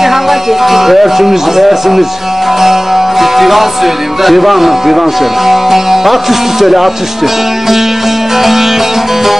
Eski hava getirdi. Ersimiz, Ersimiz. Bir divan söyleyeyim de. Divan, divan söyle. At üstü söyle, at üstü.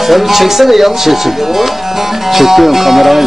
Sen bir çeksene yanlış Çek, çek. Çekiyorum kamerayı.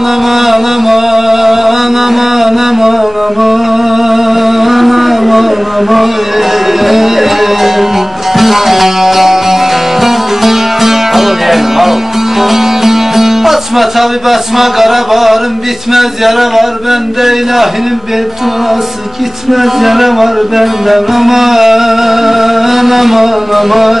Basma tabi basma kara bağrım bitmez yara var bende ilahinin bedduası gitmez. Yara var bende aman aman aman.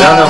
Canım.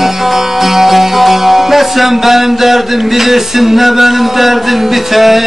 Ne sen benim derdim bilirsin ne benim derdim biter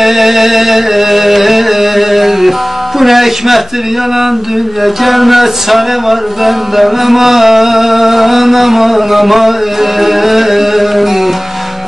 Bu ne hikmettir yalan dünya gelmez çare var benden aman aman aman.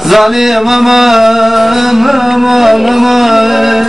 Zalim aman aman aman.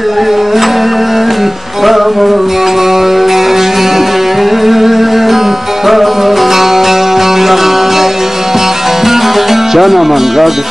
Aman aman Can aman. kardeş.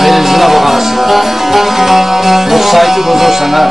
Ayrıcına bakarsın. Bu saygı bozursan ha.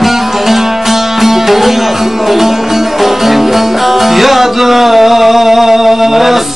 Ya dost,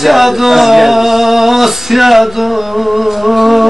ya dost, ya dost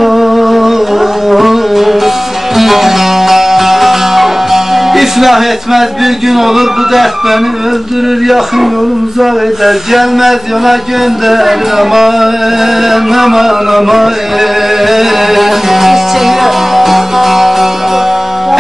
İflah etmez bir gün olur bu dert beni öldürür Yakın yolum uzak eder gelmez yola gönder Aman aman aman.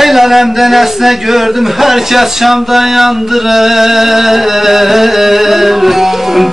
El alemden esne gördüm herkes Şam'dan yandırır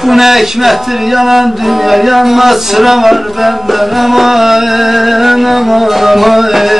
Bu ne hikmettir yalan dünya yanmaz sıra var benden aman aman aman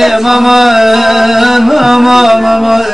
aman aman aman aman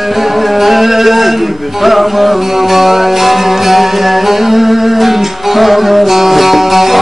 aman aman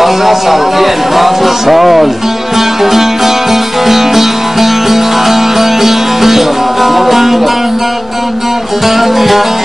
Ağzına sağlık yeğenim ağzına Sağ ol.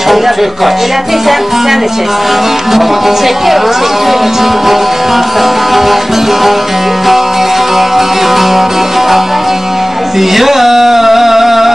Çabuk çök kaç. Öyle sen, sen de çek. Çekiyorum, çekiyorum, Yar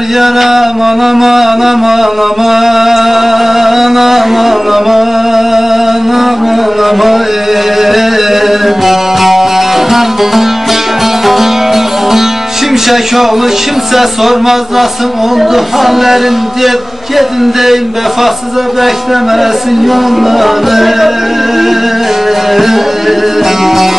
yar aman aman aman aman aman aman aman aman Şimşek oğlu kimse sormaz nasıl oldu hallerin diye. Gedindeyim vefasıza beklemesin yolları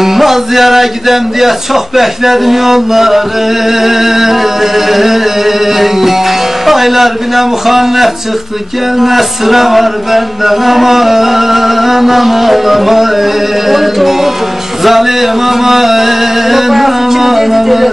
Naz yara gidem diye çok bekledim yolları. Aylar bile muhallef çıktı gelmez sıra var benden. Aman aman aman. Zalim aman aman aman.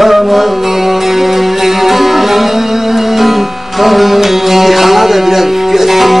Aman aman Kana da birer